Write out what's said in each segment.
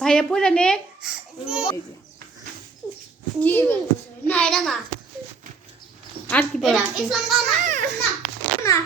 ভাইয়া পড়ে নে। না এটা না আর কি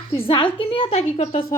তুই জাল কিনিয়া তা কি করতেছ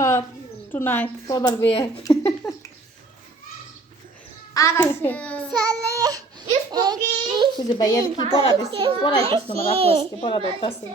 টুনাই করবার বিয়ে আর আছে তুই যে ভাইয়ার কি পড়া দিচ্ছে পড়াইতেছ তোমার আজকে পড়া দরকাছে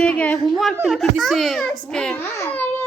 পড়াইছে গে হোমওয়ার্ক তুই কি দিছে আজকে।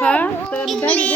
হ্যাঁ তো ব্যাগে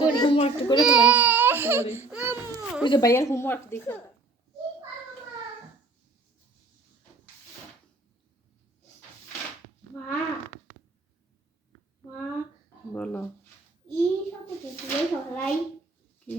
গরি হোমওয়ার্ক করে ফেলাই ওই যে ভাইয়ার হোমওয়ার্ক দেখে। বলো। কি